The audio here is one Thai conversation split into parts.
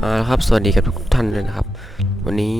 เอาละครับ สวัสดีกับทุกท่านเลยนะครับ วันนี้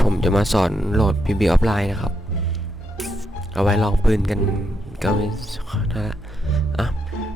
ผมจะมาสอนโหลด PB Offline นะครับ เอาไว้ลองปืนกันก็ไม่นะอะ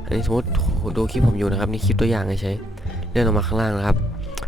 อันนี้สมมติดูคลิปผมอยู่นะครับ นี่คลิปตัวอย่างเฉยๆเลื่อนลงมาข้างล่างนะครับ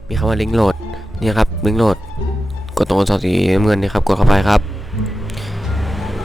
มีคำว่าลิงก์โหลดนี่ครับลิงก์โหลด กดตรงสอักษรสีน้ำเงินนี่ครับ กดเข้าไปครับ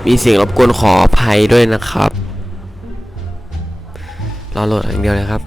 มีเสียงรบกวนขออภัยด้วยนะครับรอโหลดอย่างเดียวเลยครับ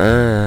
อ่า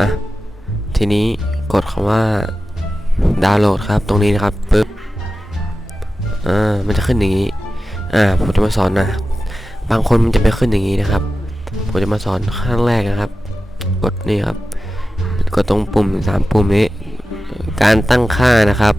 อะทีนี้กดคำว่าดาวน์โหลดครับ ตรงนี้นะครับปึ๊บอ่ามันจะขึ้นอย่างนี้อ่าผมจะมาสอนนะ บางคนมันจะไม่ขึ้นอย่างนี้นะครับ ผมจะมาสอนขั้นแรกนะครับ กดนี่ครับ กดตรงปุ่มสามปุ่มนี้ การตั้งค่านะครับ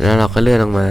แล้วเราก็เลื่อนลงมา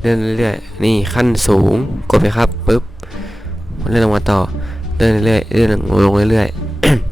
เลื่อนเรื่อยๆนี่ขั้นสูง กดไปครับปึ๊บ เลื่อนลงมาต่อ ลื่อนเรื่อยๆเลื่อนลงเรื่อย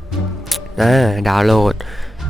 ๆอ่าดาวน์โหลด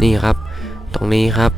นี่ครับ ตรงนี้ครับ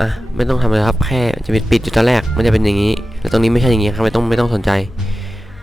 อะไม่ต้องทำอะไรครับแค่จะปิดปิดอยู่ตอนแรกมันจะเป็นอย่างนี้แล้วตรงนี้ไม่ใช่อย่างนี้ครับไม่ต้องไม่ต้องสนใจ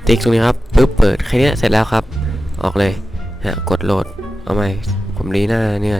ติ๊กตรงนี้ครับปึ๊บเปิดแค่นี้เสร็จแล้วครับ ออกเลยฮะกดโหลดเอาใหม่ผมรีหน้าเนี่ย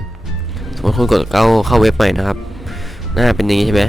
สมมติคุณกดเข้าเข้าเว็บใหม่นะครับ หน้าเป็นอย่างนี้ใช่ไหม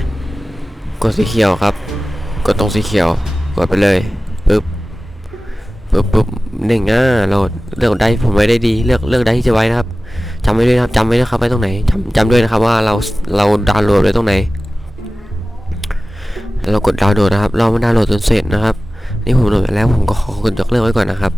กดสีเขียวครับ กดตรงสีเขียวกดไปเลยปึ๊บ ปึ๊บปึ๊บหนึ่งอะโหลดเลือกได้ผมไว้ได้ดี เลือกเลือกได้ที่จะไว้นะครับจำไว้ด้วยนะครับจำไว้นะครับไว้ตรงไหนจำจำด้วยนะครับว่าเราเราดาวน์โหลดไว้ตรงไหน เรากดดาวน์โหลดนะครับ เราม่ดาวน์โหลดจนเสร็จนะครับ นี่ผมโหลดแล้วผมก็ขอกดยกเลิกไว้ก่อนนะครับ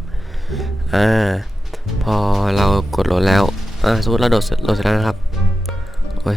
อ่าพอเรากดโหลดแล้วอ่าสมมติเราโหลดเสร็จโหลดเสร็จแล้วนะครับโอ้ย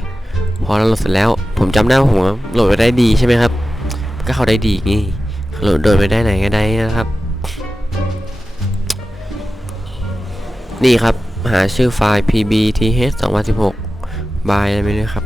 พอเราโหลดเสร็จแล้ว ผมจำได้ว่าผมโหลดไปได้ดีใช่ไหมครับ ก็เข้าได้ดีนี่โหลดโดยไปได้ไหนก็ได้นะครับ นี่ครับ หาชื่อไฟล์ pbth 2016 by อะไรไม่รู้ครับ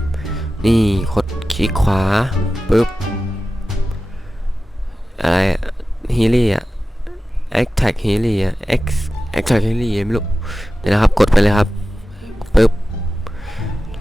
นี่กดคลิกขวาปึ๊บ อะไรฮีลี่อะ extract ฮีลี่อะ x extract ฮีลี่ไม่รู้เดี๋ยวนะครับ กดไปเลยครับปึ๊บ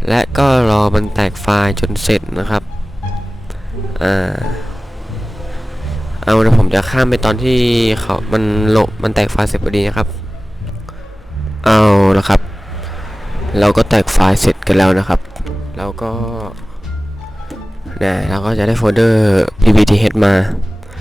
และก็รอมันแตกไฟล์จนเสร็จนะครับ อ่า เอาเดี๋ยวผมจะข้ามไปตอนที่เขา มันโลมันแตกไฟล์เสร็จพอดีนะครับ เอาละครับ เราก็แตกไฟล์เสร็จกันแล้วนะครับแล้วก็นะเราก็จะได้โฟลเดอร์ pbth มา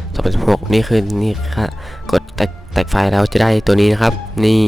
2016นี่คือนี่ค่ะกดแตกแตกไฟล์แล้วจะได้ตัวนี้นะครับ นี่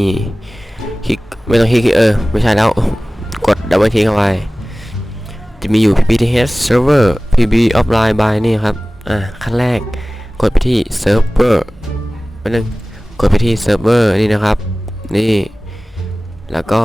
คลิกไม่ต้องคลิกเออไม่ใช่แล้วกดดับเบิลคลิกเข้าไปจะมีอยู่ pbth server pb offline by นี่ครับอ่าขั้นแรกกดไปที่ server ไปหนึ่งกดไปที่ server นี่นะครับ นี่ แล้วก็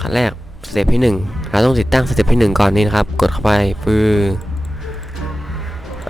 ขั้นแรกสเต็ปที่หนึ่งเราต้องติดตั้งสเต็ปที่หนึ่งก่อนนี่นะครับ กดเข้าไปปือ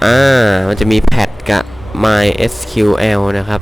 อ่ามันจะมีแพทกับ MySQL นะครับ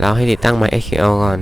เราให้ติดตั้ง MySQL ก่อน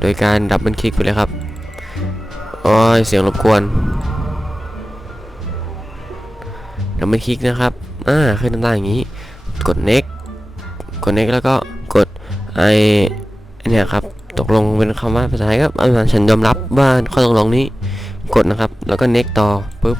โดยการดับเบิลคลิกไปเลยครับโอ้ยเสียงรบกวนดับเบิลคลิกนะครับ อ่าขึ้นหน้าตาอย่างนี้ กด next กด next แล้วก็กดไอเนี่ยครับ ตกลงเป็นคำว่าภาษาไทยก็อ่าฉันยอมรับว่าข้อตกลงนี้กดนะครับ แล้วก็ next ต่อปุ๊บ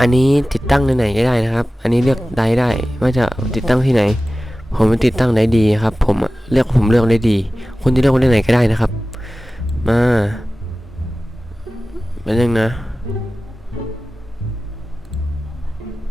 อันนี้ติดตั้งในไหนก็ได้นะครับ อันนี้เลือกได้ได้ว่าจะติดตั้งที่ไหน ผมติดตั้งได้ดีครับ ผมเลือกผมเลือกได้ดีคุณจะเลือกได้ไหนก็ได้นะครับ มาเป็นยังนะ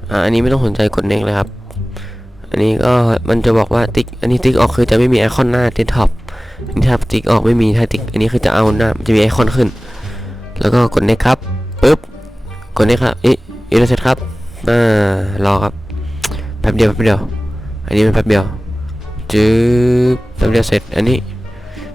อ่าอันนี้ไม่ต้องสนใจกด next เลยครับ อันนี้ก็มันจะบอกว่าติ๊ก อันนี้ติ๊กออกคือจะไม่มีไอคอนหน้าที่ท็อปนนี้ถ้าติ๊กออกไม่มีถ้าติ๊ก อันนี้คือจะเอาหน้าจะมีไอคอนขึ้น แล้วก็กด next ครับปึ๊บกด next ครับอีอีแล้วเสร็จครับอ่ารอครับแป๊บเดียวแป๊บเดียว อันนี้มันแป๊บเดียวจื๊บแป๊บเดียวเสร็จ อันนี้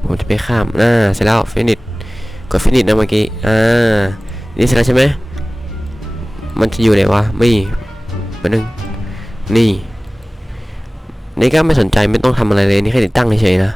ผมจะไปข้ามอ่าเสร็จแล้ว finish กด finish นะเมื่อกี้อ่านี่เสร็จแล้วใช่ไหมมันจะอยู่ไหนวะไม่มาหนึ่งนี่ นี่ก็ไม่สนใจไม่ต้องทำอะไรเลยนี่แค่ติดตั้งเฉยๆนะ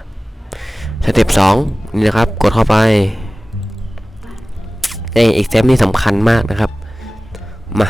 สเต็ปสองนี่นะครับ กดเข้าไปไออีกเต็ปนี่สำคัญมากนะครับ มา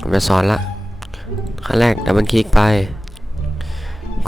ผมจะสอนละขั้นแรกดับเบิลคลิกไป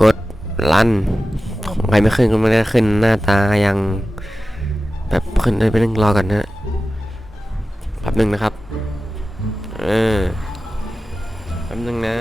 กดรันของใครไม่ขึ้นก็ไม่ได้ขึ้นหน้าตายังแบบขึ้นเลยไปนึงรอกันนะแป๊บหนึงนะครับ เออแป๊บหนึงนะ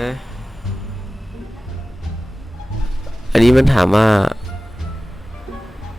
อันนี้มันถามว่า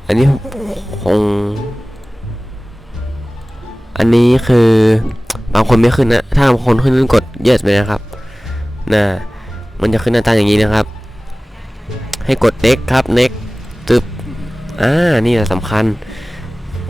อันนี้คง อันนี้คือบางคนไม่ขึ้นนะ ถ้าบางคนขึ้นกด yes ไปนะครับนะมันจะขึ้นหน้าตาอย่างนี้นะครับ ให้กด next ครับ next ตึบอ่า นี่แหละสำคัญ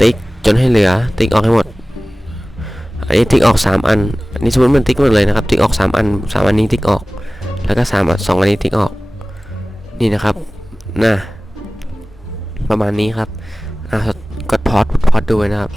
ติ๊กจนให้เหลือ ติ๊กออกให้หมด อันนี้ติ๊กออกสามอัน อันนี้สมมติมันติ๊กหมดเลยนะครับ ติ๊กออกสามอันสามอันนี้ติ๊กออก แล้วก็สามอันสองอันนี้ติ๊กออก นี่นะครับนะประมาณนี้ครับอะกดพอดพอดดูไว้นะครับ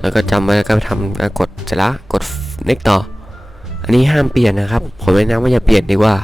แล้วก็จำไว้แล้วก็ไปทำกดเสร็จล้วกด next ต่อ อันนี้ห้ามเปลี่ยนนะครับผมแนะนำว่าอย่าเปลี่ยนดีกว่า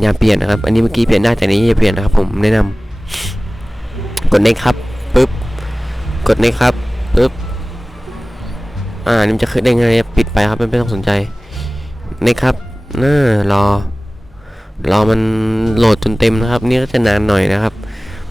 อย่าเปลี่ยนนะครับ อันนี้เมื่อกี้เปลี่ยนได้แต่อันนี้อย่าเปลี่ยนนะครับ ผมแนะนำกด next ครับปึ๊บกด next ครับปึ๊บอ่านี่มันจะขึ้นได้ไงปิดไปครับไม่ต้องสนใจ next ครับน่ารอ รอมันโหลดจนเต็มนะครับ นี่ก็จะนานหน่อยนะครับ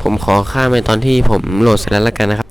ผมขอข้ามไปตอนที่ผมโหลดเสร็จแล้วละกันนะครับ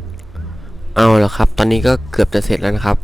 เอาแล้วครับ ตอนนี้ก็เกือบจะเสร็จแล้วนะครับ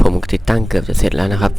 ผมติดตั้งเกือบจะเสร็จแล้วนะครับ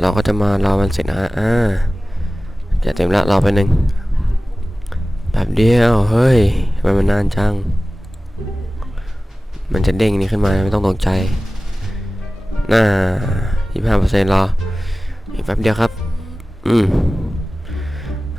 เราก็จะมารอมันเสร็จนะฮะอ่าจะเต็มแล้วรอไปหนึ่งแบบเดียวเฮ้ยทำไมมันนานจัง มันจะเด้งนี้ขึ้นมาไม่ต้องตกใจน่ายี่ห้าเปอร์เซ็นต์รออีกแป๊บเดียวครับ อืม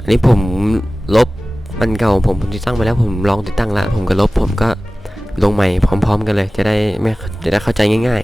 อันนี้ผมลบมันเก่าผมผมติดตั้งไปแล้วผมลองติดตั้งแล้วผมก็ลบผมก็ลงใหม่พร้อม ๆ กันเลย จะได้ไม่จะได้เข้าใจง่าย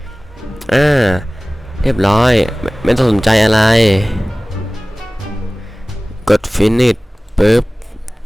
ๆอ่าเรียบร้อย ไม่ไม่ต้องสนใจอะไร กด finish ปึ๊บ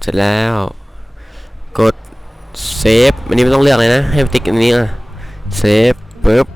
เสร็จแล้ว กด save อันนี้ไม่ต้องเลือกเลยนะ ให้ติ๊กอันนี้อะ save ปึ๊บ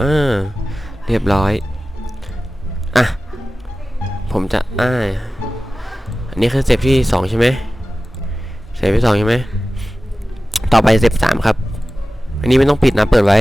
อ่าเรียบร้อย อะ ผมจะอ่า อันนี้คือสเต็ปที่สองใช่ไหมสเต็ปที่สองใช่ไหมต่อไปสเต็ปสามครับ อันนี้ไม่ต้องปิดนะเปิดไว้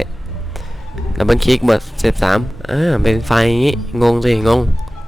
ดับเบิลคลิกเบิดสเต็ปสามอ่าเป็นไฟล์อย่างงี้งงสิงง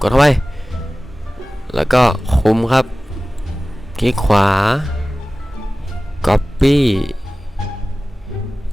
กดเข้าไปแล้วก็คุมครับ คลิกขวา copy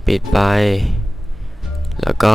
ปิดไป แล้วก็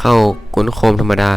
เข้ากุนโคมธรรมดา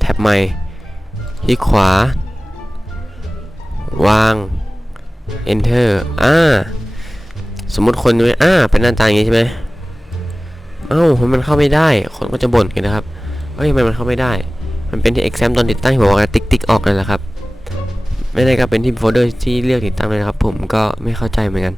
แท็บใหม่ คลิกขวา วาง enter อ่า สมมติคนนี้อ่า เป็นหน้าตาอย่างงี้ใช่ไหมเอ้ามันเข้าไม่ได้ คนก็จะบ่นกันนะครับ เฮ้ยทำไมมันเข้าไม่ได้ มันเป็นที่ exam ตอนติดตั้งที่บอกว่าติ๊กติ๊กออกนั่นแหละครับ ไม่ได้ก็เป็นที่โฟลเดอร์ที่เลือกติดตั้งเลยนะครับ ผมก็ไม่เข้าใจเหมือนกัน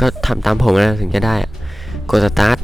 ก็ทำตามผมนะถึงจะได้ กด start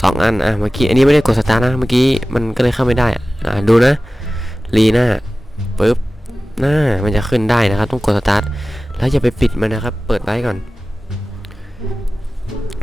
สองอัน อะ เมื่อกี้ อันนี้ไม่ได้กด start นะ เมื่อกี้มันก็เลยเข้าไม่ได้ อะ ดูนะรีน้าปึ๊บ น้ามันจะขึ้นได้นะครับ ต้องกด start แล้วอย่าไปปิดมันนะครับ เปิดไว้ก่อน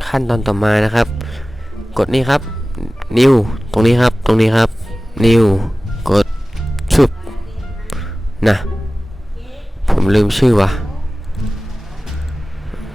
ขั้นตอนต่อมานะครับ กดนี่ครับ new ตรงนี้ครับ ตรงนี้ครับ new กดชุบนะผมลืมชื่อว่ะ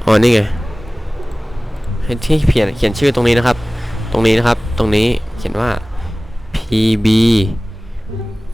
อ๋อนี่ไงที่เขียนเขียนชื่อตรงนี้นะครับ ตรงนี้นะครับ ตรงนี้เขียนว่า pb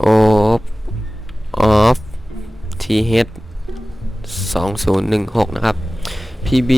of of th 2016 นะครับ pb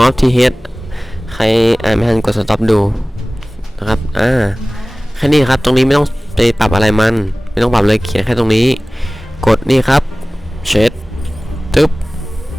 of th ใครอ่านไม่ทันกด stop ดูนะครับ อ่า แค่นี้ครับ ตรงนี้ไม่ต้องไปปรับอะไรมัน ไม่ต้องปรับเลย เขียนแค่ตรงนี้ กดนี่ครับ เช็ดตึ๊บ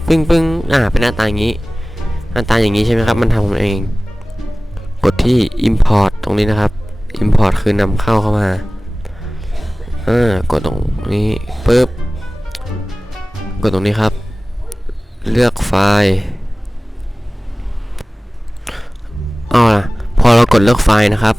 ปึ้งปึ้งอ่า เป็นหน้าตาอย่างนี้ หน้าตาอย่างนี้ใช่ไหมครับ มันทำเอง กดที่ import ตรงนี้นะครับ import คือนำเข้าเข้ามา อ่า กดตรงนี้ปึ๊บ กดตรงนี้ครับ เลือกไฟล์อ๋อพอเรากดเลือกไฟล์นะครับ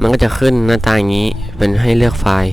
มันก็จะขึ้นหน้าตาอย่างนี้เป็นให้เลือกไฟล์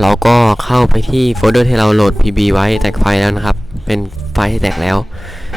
เราก็เข้าไปที่โฟลเดอร์ที่เราโหลด pb ไว้แตกไฟล์แล้วนะครับ เป็นไฟล์ที่แตกแล้ว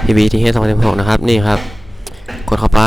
pb ที่2 1 6นะครับนี่ครับ กดเข้าไป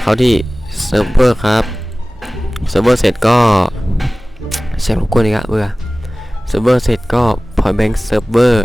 เข้าที่เซิร์ฟเวอร์ครับเซิร์ฟเวอร์เสร็จก็เสียงรบกวนอีกอะเบื่อ เซิร์ฟเวอร์เสร็จก็ point bank server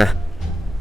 นะ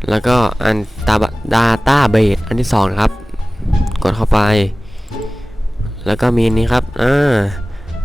แล้วก็อันตา data base อันที่สองนะครับ กดเข้าไป แล้วก็มีนี้ครับ อ่า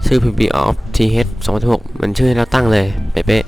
ชื่อ pb of th 2016มันชื่อให้เราตั้งเลยเป๊ะ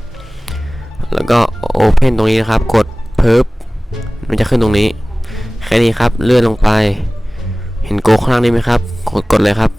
ๆแล้วก็ open ตรงนี้นะครับ กดเพิบมันจะขึ้นตรงนี้ แค่นี้ครับ เลื่อนลงไป เห็นโกข้างล่างนี้ไหมครับ กดกดเลยครับ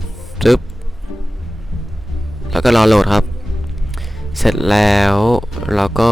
จึ๊บแล้วก็รอโหลดครับ เสร็จแล้วเราก็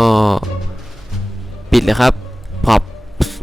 ปิดเลยครับพอบ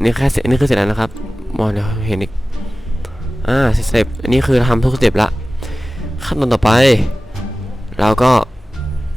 นี่แค่เสร็จนี่คือเสร็จแล้วนะครับมองเดี๋ยวเห็นอีกอ่าสเต็ปอันนี้คือทำทุกสเต็ปละขั้นตอนต่อไป เราก็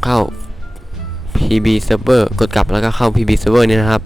เข้า PB server กดกลับแล้วก็เข้า PB server นี่นะครับ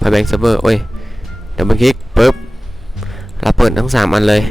Powerbank server โอ้ยดับเบิลคลิกปุ๊บเราเปิดทั้ง 3 อันเลย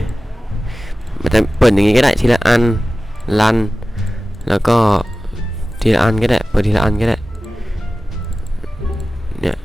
มันจะเปิดอย่างนี้ก็ได้ทีละอันรัน แล้วก็ ทีละอันก็ได้ เปิดทีละอันก็ได้ เนี่ย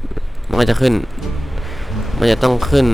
มันก็จะขึ้น มันจะต้องขึ้น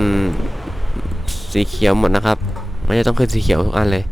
สีเขียวหมดนะครับ มันจะต้องขึ้นสีเขียวทุกอันเลย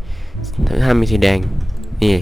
ถ้ามีสีแดง นี่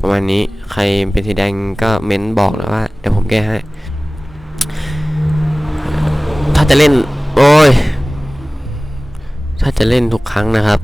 ประมาณนี้ ใครเป็นสีแดงก็เม้นบอกแล้วว่า เดี๋ยวผมแก้ให้ ถ้าจะเล่น โอ้ย ถ้าจะเล่นทุกครั้งนะครับ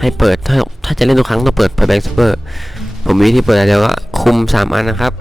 ให้เปิด ถ้า ถ้าจะเล่นทุกครั้งต้องเปิด Playback Server ผมมีวิธีเปิด อะไรเปิดียวก็คุม 3 อันนะครับ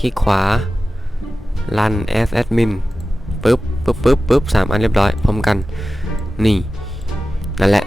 คลิกขวา run as admin ปึ๊บปึ๊บปึ๊บปึ๊บสามอันเรียบร้อยพร้อมกัน นี่ นั่นแหละ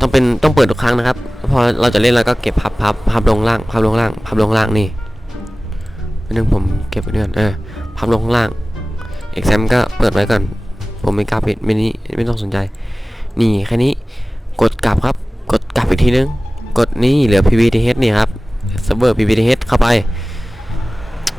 ต้องเป็นต้องเปิดทุกครั้งนะครับ พอเราจะเล่นเราก็เก็บพับพับพับลงล่างพับลงล่างพับลงล่างนี่อันนึงผมเก็บไว้ด้วยกันเออพับลงข้างล่าง exam ก็เปิดไว้ก่อน ผมไม่กล้าปิดไม่นี้ไม่ต้องสนใจ นี่แค่นี้ กดกลับครับ กดกลับอีกทีนึง กดนี่เหลือ pvth นี่ครับ server pvth เข้าไป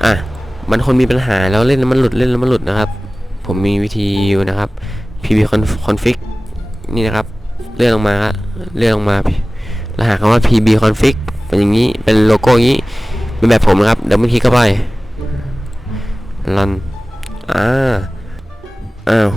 อะ มันคนมีปัญหาแล้วเล่นแล้วมันหลุดเล่นแล้วมันหลุดนะครับ ผมมีวิธีนะครับ pv config นี่นะครับ เลื่อนลงมาเลื่อนลงมาแล้วหาคำว่า pb config เป็นอย่างนี้ เป็นโลโก้อย่างนี้ เป็นแบบผมนะครับ เดี๋ยวเมื่อกี้เข้าไปรันอ่า อ้าว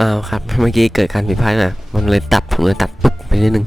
อ้าวครับ เมื่อกี้เกิดการผิดพลาดนะมันเลยตัด ผมเลยตัดปุ๊บไปนิดนึง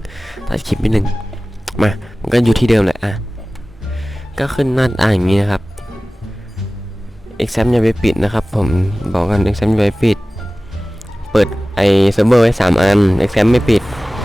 ตัดคลิปนิดนึง มา มันก็อยู่ที่เดิมแหละ อะ ก็ขึ้นหน้าตาอย่างนี้นะครับ exam อย่าไปปิดนะครับ ผมบอกกัน exam อย่าไปปิด เปิดไอเซิร์ฟเวอร์ไว้3อัน exam ไม่ปิด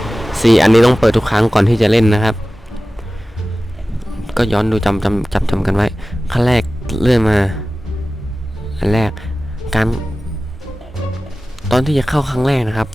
4 อันนี้ต้องเปิดทุกครั้งก่อนที่จะเล่นนะครับ ก็ย้อนดูจำจำจำจำกันไว้ขั้นแรกเลื่อนมา อันแรกการตอนที่จะเข้าครั้งแรกนะครับ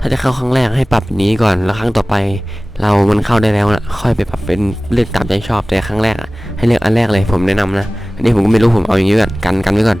ถ้าจะเข้าครั้งแรกให้ปรับนี้ก่อน แล้วครั้งต่อไป เรามันเข้าได้แล้วนะค่อยไปปรับเป็นเลือกตามใจชอบแต่ครั้งแรกอะให้เลือกอันแรกเลยผมแนะนำนะอันนี้ผมก็ไม่รู้ผมเอาอย่างนี้ก่อนกันกันไว้ก่อน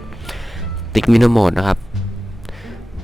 ติ๊กมินโหมดนะครับ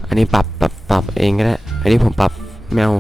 อันนี้ปรับปรับปรับเองก็ได้ อันนี้ผมปรับแมว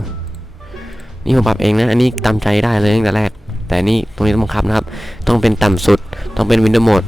นี่ผมปรับเองนะ อันนี้ตามใจได้เลยตั้งแต่แรก แต่นี่ตรงนี้ต้องบังคับนะครับ ต้องเป็นต่ำสุด ต้องเป็นวินโดว์โหมด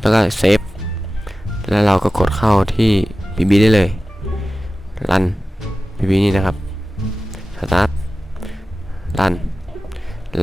แล้วก็เซฟ แล้วเราก็กดเข้าที่ BB ได้เลย รัน BB นี่นะครับ สตาร์ท รัน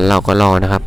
เราก็รอนะครับ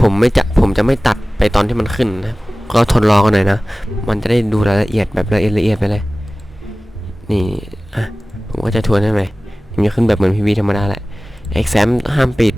ผมไม่จะผมจะไม่ตัดไปตอนที่มันขึ้นนะก็ทนรอกันหน่อยนะ มันจะได้ดูรายละเอียดแบบละเอียดละเอียดไปเลย นี่อะผมก็จะทวนให้ไหมมันจะขึ้นแบบเหมือนพีวีธรรมดาแหละ exam ห้ามปิด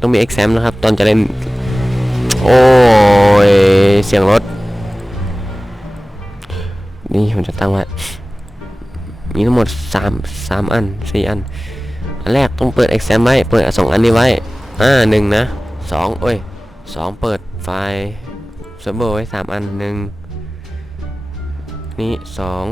ต้องมี exam นะครับ ตอนจะเล่น โอ้ย เสียงรถ นี่ผมจะตั้งไว้มีทั้งหมด3 3อัน4อัน อันแรกต้องเปิด exam ไว้ เปิดสองอันนี้ไว้ อ่าหนึ่งนะสองโอ้ยสองเปิดไฟล์เซิร์ฟเวอร์ไว้สามอันหนึ่งนี่สอง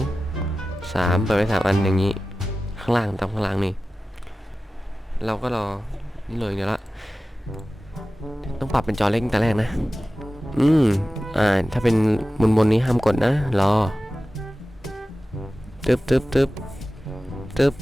สามเปิดไว้สามอันอย่างนี้ ข้างล่างตามข้างล่างนี่ เราก็รอ นี่เลยเดี๋ยวละต้องปรับเป็นจอเล็กแต่แรกนะ อืม อ่า ถ้าเป็นบนบนนี้ห้ามกดนะ รอ ตึ๊บตึ๊บตึ๊บตึ๊บ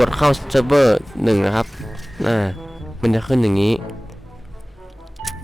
กดเข้าเซิร์ฟเวอร์หนึ่งนะครับอ่ามันจะขึ้นอย่างนี้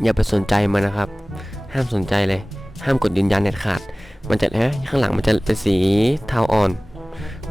อย่าไปสนใจมันนะครับ ห้ามสนใจเลย ห้ามกดยืนยันเด็ดขาด มันจะฮ้ยข้างหลังมันจะเป็นสีเทาอ่อน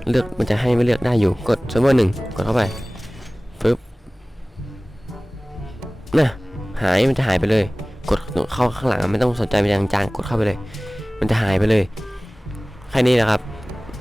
เลือกมันจะให้ไม่เลือกได้อยู่ กดเซิร์ฟเวอร์หนึ่งกดเข้าไปปึ๊บน่ะหายมันจะหายไปเลย กดเข้าข้างหลังไม่ต้องสนใจไปจางๆกดเข้าไปเลย มันจะหายไปเลยแค่นี้นะครับ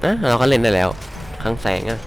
อะเราก็เล่นได้แล้ว ครั้งแสงอะ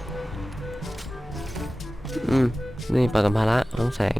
อืม นี่ปลาสัมภาระของแสง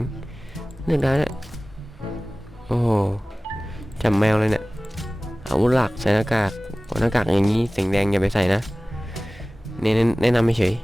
เล่นได้เนี่ยโอ้โหจำแมวเลยเนี่ย เอาหลักใส่หน้ากากหน้ากากอย่างนี้สีแดงอย่าไปใส่นะนี่แนะแนะนำไม่เฉย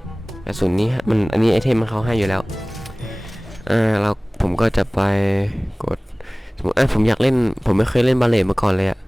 กระสุนนี้มันอันนี้ไอเทมมันเขาให้อยู่แล้วอ่าเราผมก็จะไปกดสมมติอะผมอยากเล่น ผมไม่เคยเล่นบาเล่มาก่อนเลยอะ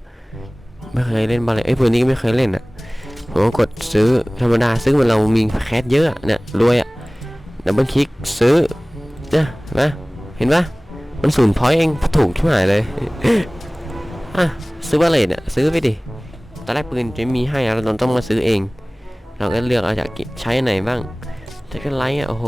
ไม่เคยเล่นบาเล่เอ้ยปืนนี้ก็ไม่เคยเล่นอะผมก็กดซื้อธรรมดาซื้อมันเรามีแคสเยอะอะเนี่ยรวยอะ ดับเบิลคลิกซื้อเนี่ยเห็นะเห็นปะมันศูนย์พอยต์เองถูกที่หมายเลย อะ ซื้อบาเลตอะซื้อไปดิ ตอนแรกปืนจะมีให้เราต้องมาซื้อเอง เราก็เลือกเอาจากใช้ไหนบ้างแต่ก็ไลท์อะ โอ้โห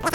เข้า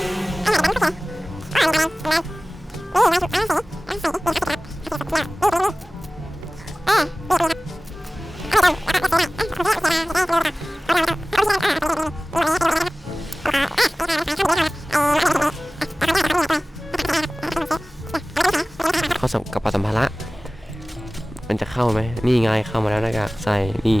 นี่เข้ามาแล้วนะครับใส่นี่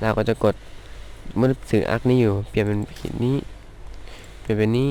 แล้วก็จะกดเมื่อถืออาร์คนี้อยู่ เปลี่ยนเป็นขีดนี้ เปลี่ยนเป็นนี้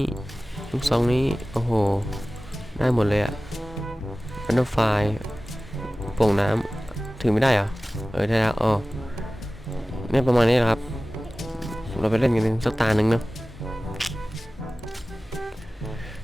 ลูกซองนี้ โอ้โห ได้หมดเลยอะอันดับไฟโป่งน้ำถือไม่ได้เหรอ เออได้แล้วอ๋อเนี่ยประมาณนี้แหละครับ เราไปเล่นกันสักตาหนึ่งเนาะ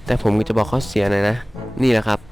แต่ผมจะบอกข้อเสียหน่อยนะ นี่แหละครับ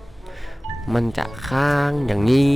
มันจะค้างอย่างนี้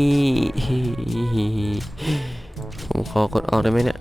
ผมขอกดออกได้ไหมเนี่ย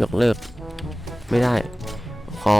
ยกเลิก ไม่ได้ ขอ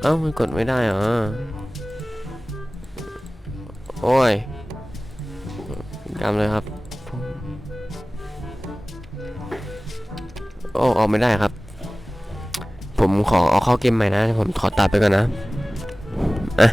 เอ้ามันกดไม่ได้เหรอ โอ้ยกำเลยครับ โอ้ ออกไม่ได้ครับ ผมขอเอาเข้าเกมใหม่นะผมขอตัดไปก่อนนะอะ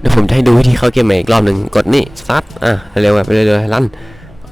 เดี๋ยวผมจะให้ดูวิธีเข้าเกมใหม่อีกรอบหนึ่งกดนี่ start อะเร็วแบบไปเรื่อยๆรัน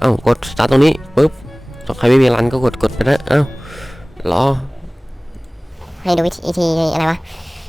เอ้ากด start ตรงนี้ปุ๊บถ้าใครไม่มีรันก็กดกดไปนะเอ้ารอให้ดูวิธีวิธีอะไรวะ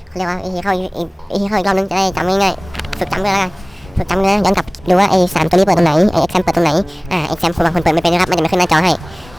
เขาเรียกว่าวิธีเข้าอีกวิธีเข้าอีกรอบนึงจะได้จำง่ายๆฝึกจำด้วยแล้วกันฝึกจำเลยนะย้อนกลับดูว่าไอ้สามตัวนี้เปิดตรงไหนไอ้ exam เปิดตรงไหนอ่า exam คนบางคนเปิดไม่เป็นนะครับมันจะไม่ขึ้นหน้าจอให้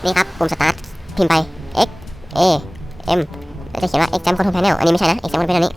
นี่ครับปุ่ม start พิมพ์ไป x a m จะเขียนว่า exam control panel อันนี้ไม่ใช่นะ exam control panel นี้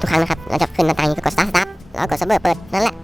ทุกครั้งนะครับ เราจะขึ้นหน้าต่างนี้ก็กด start start แล้วกด server เปิด นั่นแหละ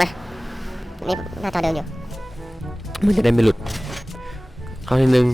มา นี่หน้าจอเดิมอยู่ มันจะได้ไม่หลุดเข้าทีหนึ่ง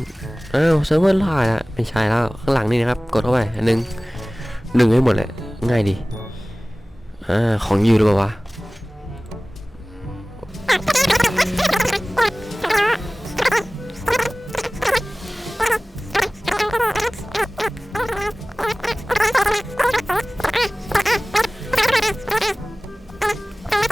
อ้าวเซิร์ฟเวอร์ลายละไม่ใช่แล้ว ข้างหลังนี่นะครับ กดเข้าไปอันหนึ่งหนึ่งให้หมดเลยง่ายดี อ่า ของอยู่หรือเปล่าวะ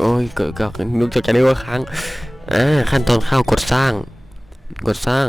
โอ้ยเกิดก็นึกจากจะได้ว่าค้างอ่าขั้นตอนเข้ากดสร้าง กดสร้าง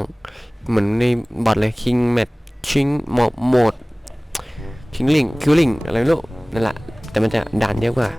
เหมือนในบอทเลยคิงแมทชิงหมอโหมดคิงลิงคิวลิงอะไรไม่รู้นั่นแหละแต่มันจะด่านเยอะกว่า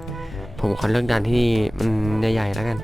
ผมขอเลือกด่านที่มันใหญ่ๆแล้วกัน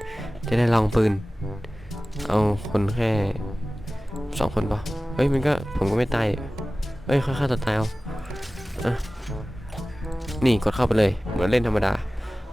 จะได้ลองปืน เอาคนแค่สองคนปะเฮ้ยมันก็ผมก็ไม่ตายเฮ้ยค่อยๆตัวตายเอาอะนี่กดเข้าไปเลย เหมือนเล่นธรรมดา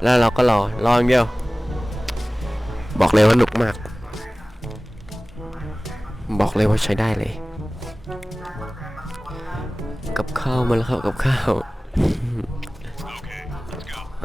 แล้วเราก็รอรออย่างเดียว บอกเลยว่าหนุกมาก บอกเลยว่าใช้ได้เลย กับข้าวมาแล้วครับกับข้าว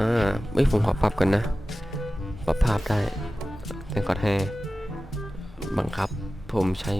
อ่าไม่ผมขอปรับกันนะ ปรับภาพได้แต่กดให้บังคับ ผมใช้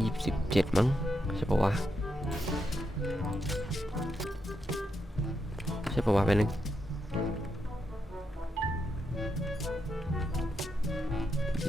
ยี่สิบเจ็ดมั้งใช่ปะวะใช่ปะวะไปนึง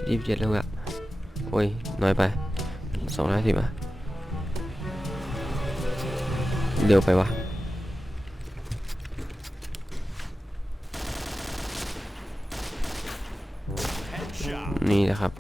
ยี่สิบเจ็ดแล้วอะโอ้ย น้อยไปสองร้อยสิบอะเร็วไปวะ นี่นะครับ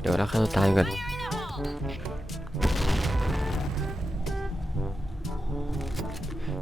เดี๋ยวเราเข้าตัวตายก่อน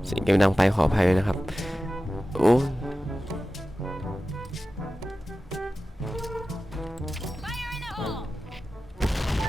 เสียงเกมดังไปขออภัยด้วยนะครับ โอ้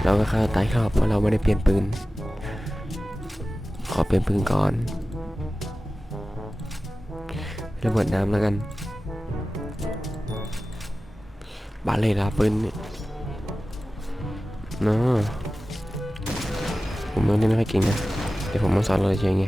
เราก็ฆ่าตายครอบเพราะเราไม่ได้เปลี่ยนปืน ขอเปลี่ยนปืนก่อนระเบิดน้ำแล้วกันาเลยลาปืนเนี่ยเนาะผมเล่นไม่ค่อยเก่งนะ เดี๋ยวผมมาสอนเราเฉยไง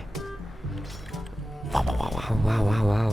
ว้าวว้าวว้าวว้าวว้าวว้าวว้าว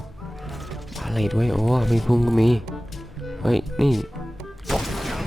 อะไรด้วย โอ้มีพุงก็มี เฮ้ย นี่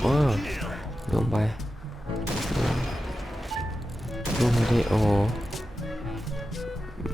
ว้าวลงไปลงไปดิโอ้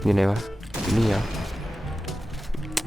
อยู่ไหนวะ นี่เหรอ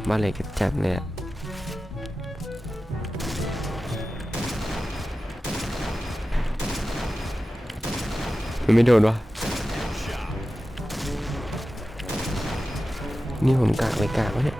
มาเลยกระจัดเลยอะ มันไม่โดนวะนี่ผมกากไปกากวะเนี่ย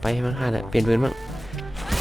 ไปให้มันขาดอะเปลี่ยนปืนบ้าง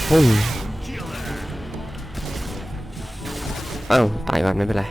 ปุ้งเอ้าตายก่อนไม่เป็นไร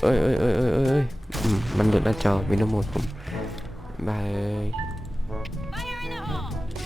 เอ้ยเอ้ยเอ้ยเอ้ยเอ้ยมันหลุดหน้าจอวินโดว์โหมดผมบายเอ้ย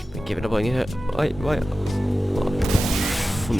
ไปเก็บระเบิดงี้เถอะเอ้ยเว้ย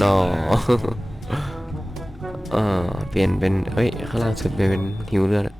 นอ อ่าเปลี่ยนเป็นเอ้ยข้างล่างสุดไปเป็นหิวเลือดอะ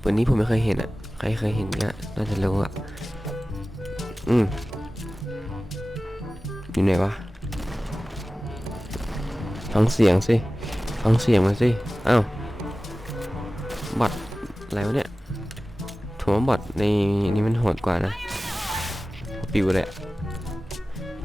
ปืนนี้ผมไม่เคยเห็นอะใครเคยเห็นก็น่าจะรู้อะอืมอยู่ไหนวะฟังเสียงสิฟังเสียงมาสิอ้าวบอทอะไรวะเนี่ยผมว่าบอทในนี้มันโหดกว่านะปิวเลยอะ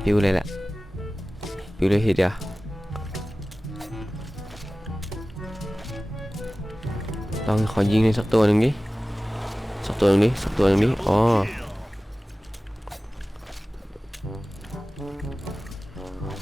ปิวเลยแหละปิวเลยทีเดียว ลองขอยิงในสักตัวหนึ่งดิสักตัวหนึ่งดิสักตัวหนึ่งดิอ๋อ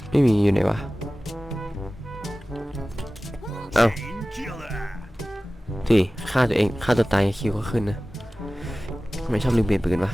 ไม่มีอยู่ไหนวะเอ้าที่ฆ่าตัวเองฆ่าตัวตายคิวก็ขึ้นนะทำไมชอบลืมเปลี่ยนปืนวะ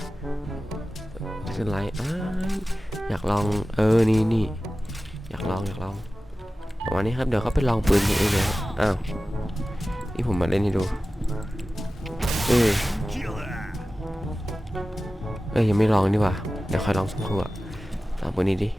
ขึ้นไลท์อยอยากลองเออนี่นี่อยากลองอยากลองประมาณนี้ครับเดี๋ยวเขาไปลองปืนนเองเลยครับอ้าว นี่ผมมาเล่นให้ดู เอ้ยเอ้ยยังไม่ลองดีกว่าเดี๋ยวค่อยลองสักครู่อะลองปืนนี้ดิ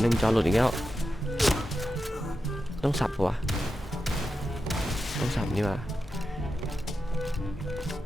หนึ่งจอหลุดอีกแล้ว ต้องสับปะวะ ต้องสับนี่ว่ะ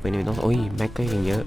ปืนนี้ต้อง โอ้ย แม็กก็ยังเยอะ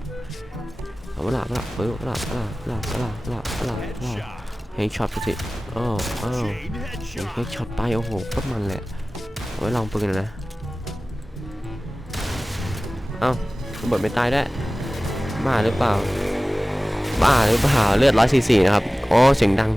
เอาเวลาเวลาเออเวลาเวลาเวลาเวลาเวลาเวลา เฮงช็อตไปสิอ้าวอ้าวเฮ้ช็อตไป โอ้โหโคตรมันเลยเอาไว้ลองปืนหน่อยนะ เอ้าระเบิดไม่ตายได้ บ้าหรือเปล่า บ้าหรือเปล่า เลือดร้อยสี่สี่นะครับอ๋อเสียงดัง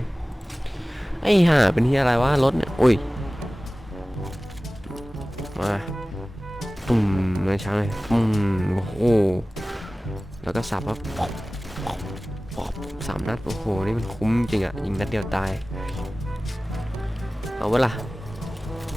ไอ้ห่า เป็นที่อะไรวะ รถเนี่ย อุ้ย มา ตุ่มมาช้างเลยตุ่มโอ้โห แล้วก็สับว่าปอบ ปอบปอสามนัด โอ้โห นี่มันคุ้มจริงอะยิงนัดเดียวตาย เอาเวลา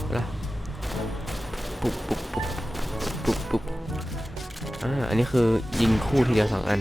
เวลาปุ๊บปุ๊บปุ๊บปุ๊บปุ๊บอ่า อันนี้คือยิงคู่ทีเดียวสองอัน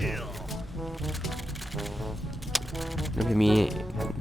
แล้วจะมี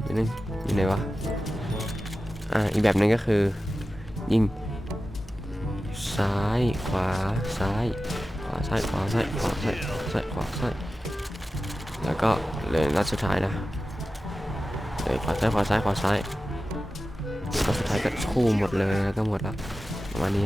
อันนึงอยู่ไหนวะ อ่า อีกแบบนึงก็คือ ยิง ซ้าย ขวา ซ้าย ขวา ซ้าย ขวา ซ้าย ขวา ซ้าย ซ้าย ขวา ซ้าย แล้วก็เลยนัดสุดท้ายนะเลยขวาซ้ายขวาซ้ายขวาซ้ายแล้วสุดท้ายก็คู่หมดเลยแล้วก็หมดและประมาณนี้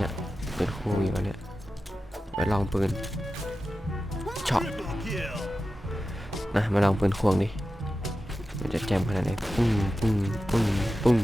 เป็นคู่อยู่วเนี่ยไว้ลองปืนช็อตนะมาลองปืนควงดิมันจะแจมขนาดไหนปุ้งปุ้งปุ้งปุ้ง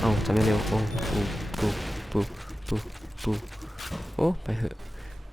เอ้าจะไม่เร็วโอ้ปุ้งปุ้งปุ้งปุ้งปุ้งโอ้ไปเหอะ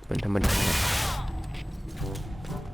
มันธรรมดา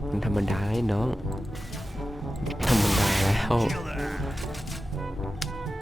มันธรรมดาไอ้น้อง ธรรมดาแล้ว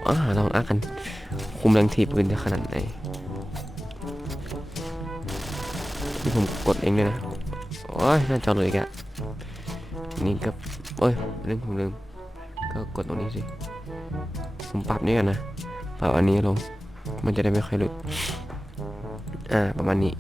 อ่าลองอักกัน คุมแรงถีบปืนจะขนาดไหนที่ผมกดเองเลยนะ โอ้ยน่าจอเลยแกอะนี่ก็โอ้ยเรื่องผมลืมก็กดตรงนี้สิ ผมปรับนี่กันนะ ปรับอันนี้ลง มันจะได้ไม่ค่อยหลุด อ่า ประมาณนี้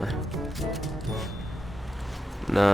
มา นะ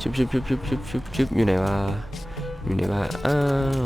ชิบชิบชิบชิบชิบชิบชิบอยู่ไหนวะอยู่ไหนวะอ้าว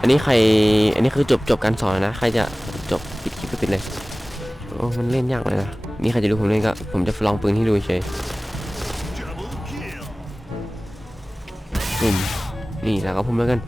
อันนี้ใครอันนี้คือจบจบการสอนนะ ใครจะจบปิดคลิปก็ปิดเลยโอ้มันเล่นยากเลยนะนี่ใครจะดูผมเล่นก็ผมจะลองปืนให้ดูเฉยปุ่มนี่แล้วก็พุ่มแล้วกัน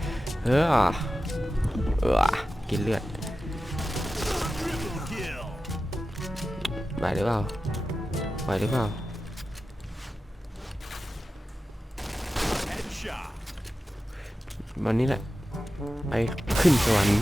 เออเออกินเลือดไหวหรือเปล่า ไหวหรือเปล่าวันนี้แหละ ไปขึ้นสวรรค์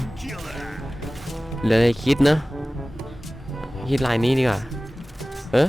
เหลืออะไรคิดนะคิดลายนี้ดีกว่า เออ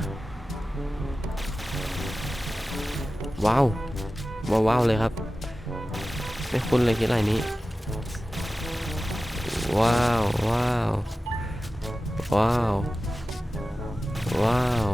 ว้าวว้าวว้าวเลยครับ ไม่คุ้นเลยคิดลายนี้ ว้าวว้าวว้าว ว้าว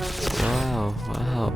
ว้าวว้าวว้าว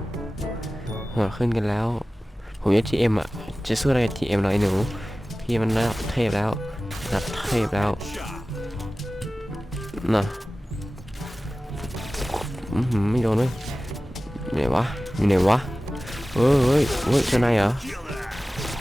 หัวขึ้นกันแล้ว ผมยึดทีเอ็มอะ จะสู้อะไรกับทีเอ็มหน่อยหนู พี่มันระดับเทพแล้วระดับเทพแล้วน่ะอือหือไม่โดนเลยอยู่ไหนวะอยู่ไหนวะเฮ้ยเฮ้ยเฮ้ยเจ้านายเหรอ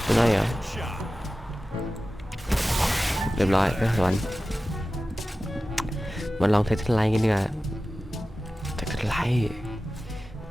เจ้านายเหรอเรียบร้อยไปสวรรค์มาลองเทสไลท์กันดีกว่า ไลท์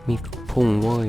มีพุ่งเว้ย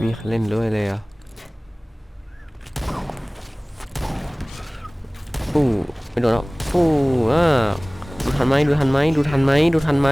มีเล่นด้วยเลยเหรอะปู้ไม่โดนแล้วปู้อ่าดูทันไหมดูทันไหมดูทันไหมดูทันไหม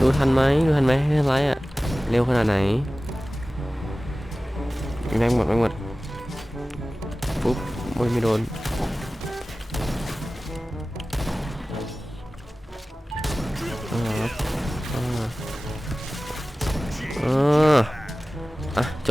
ดูทันไหมดูทันไหมให้ไรอะ เร็วขนาดไหนแรงหมดแรงหมดปุ๊บโอ้ยไม่โดน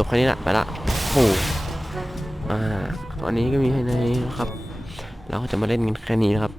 บแค่นี้ละไปละโอ้โหอ่าวันนี้ก็มีแค่นี้นะครับ เราก็จะมาเล่นกันแค่นี้นะครับ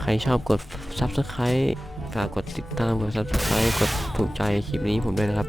ใครชอบกด subscribe ฝากกดติดตามกด subscribe กดถูกใจคลิปนี้ผมด้วยนะครับ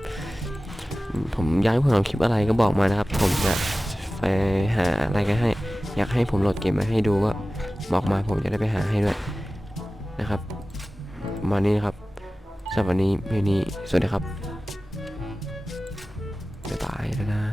ผมอยากให้ผมทำคลิปอะไรก็บอกมานะครับ ผมจะไปหาอะไรกันให้ อยากให้ผมโหลดเกมมาให้ดูก็บอกมาผมจะได้ไปหาให้ด้วยนะครับมานี้นะครับสำหรับวันนี้เมนี้สวัสดีครับายแล้วนะ